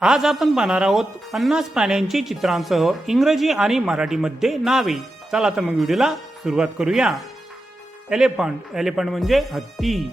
आज आपण पाहणार आहोत पन्नास प्राण्यांची चित्रांसह इंग्रजी आणि मराठीमध्ये नावे. चला तर मग व्हिडिओला सुरुवात करूया. एलिफंट. एलिफंट म्हणजे हत्ती.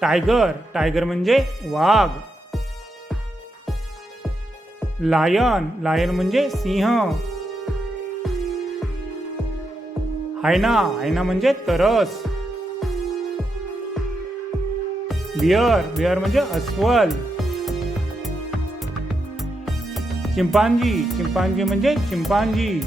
टायगर. टायगर म्हणजे वाघ. लायन. लायन म्हणजे सिंह. हायना. हायना म्हणजे तरस. बियर बियर म्हणजे अस्वल. चिंपांजी चिंपांजी म्हणजे चिंपांजी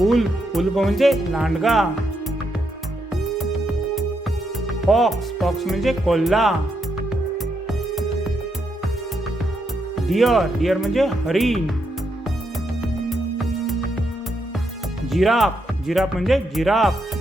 उल्फ उल्फ म्हणजे लांडगा फॉक्स फॉक्स म्हणजे कोल्हा. डिअर डिअर म्हणजे हरिण. जिराफ जिराफ म्हणजे जिराफ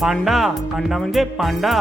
पांडा पांडा म्हणजे पांडा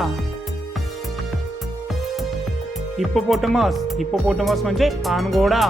हिपोपोटमस हिपोपोटमस म्हणजे पानघोडा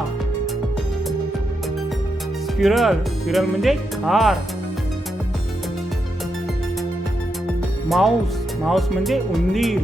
स्क्युरल स्क्युरल म्हणजे खार माऊस माऊस म्हणजे उंदीर.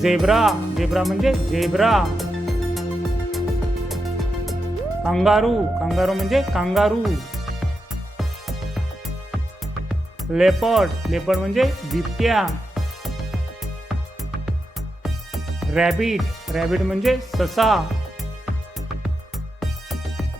झेब्रा झेब्रा म्हणजे झेब्रा कंगारू कंगारू म्हणजे कांगारू लेपर्ड लेपर्ड म्हणजे बिबट्या. रॅबिट. रॅबिट म्हणजे ससा.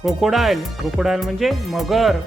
क्रोकोडाईल. क्रोकोडाईल म्हणजे मगर.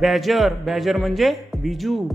बॅजर. बॅजर म्हणजे बिजू.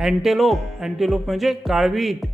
अँटेलोप अँटेलोप म्हणजे काळवीट.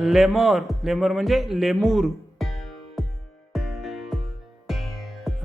लेमर. लेमर म्हणजे लेमूर.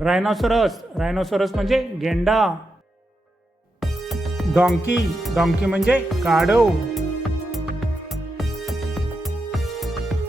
रायनोसरस. रायनोसरस म्हणजे गेंडा. डॉंकी डॉंकी म्हणजे काडव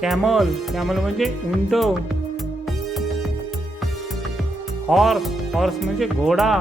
कॅमल कॅमल म्हणजे उंट. हॉर्स हॉर्स म्हणजे घोडा.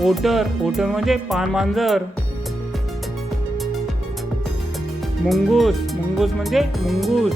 ओटर ओटर म्हणजे पानमांजर मुंगूस मुंगूस म्हणजे मुंगूस.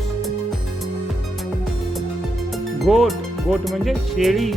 गोट गोट म्हणजे शेळी.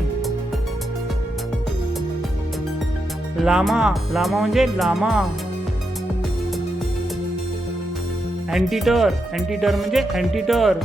लामा लामा म्हणजे लामा. अँटीटर अँटीटर म्हणजे अँटीटर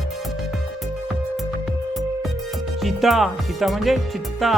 चिता चिता म्हणजे चित्ता.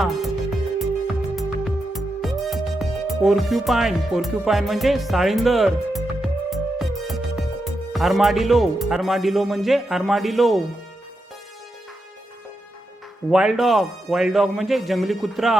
पोर्क्युपाईन पोर्क्युपाईन म्हणजे साळींदर. आर्माडिलो आर्माडिलो म्हणजे armadillo wild dog wild dog म्हणजे जंगली कुत्रा.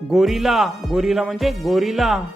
गोरिला गोरिला म्हणजे गोरिला.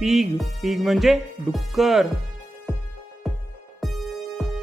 पीग पीग म्हणजे डुक्कर.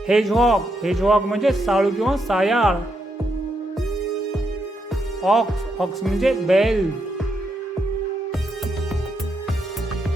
हेजहॉग हेजहॉग म्हणजे साळू किंवा सायाळ. ऑक्स ऑक्स म्हणजे बैल.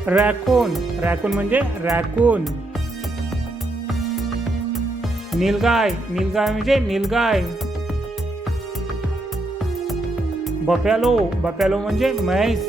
रॅकोन रॅकोन म्हणजे रॅकोन. नीलगाय नीलगाय म्हणजे नीलगाय. बफॅलो बफॅलो म्हणजे म्हैस.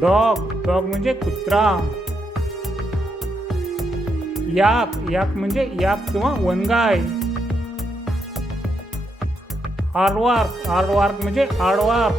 डॉग डॉग म्हणजे कुत्रा. याक याक म्हणजे याक किंवा वनगाय. आरवार्क आरवार्क म्हणजे आडवार्क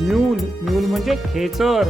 म्यूल म्यूल म्हणजे खेचर.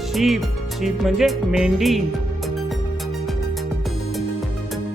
शीप शीप म्हणजे मेंढी.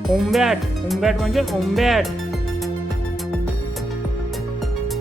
ओंबॅट. ओंबॅट म्हणजे ओंबॅट.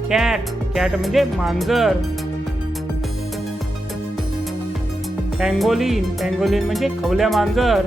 कॅट. कॅट म्हणजे मांजर. पँगोलिन. पँगोलिन म्हणजे खवल्या मांजर.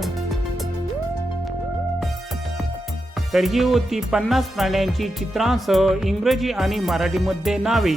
तर ही होती पन्नास प्राण्यांची चित्रांसह इंग्रजी आणि मराठीमध्ये नावे.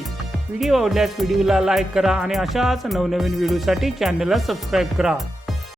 व्हिडिओ आवडल्यास व्हिडिओला लाईक करा आणि अशाच नवनवीन व्हिडिओसाठी चॅनलला सबस्क्राईब करा.